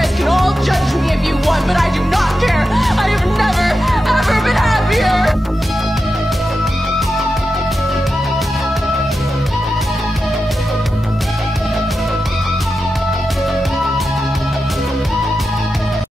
guys can all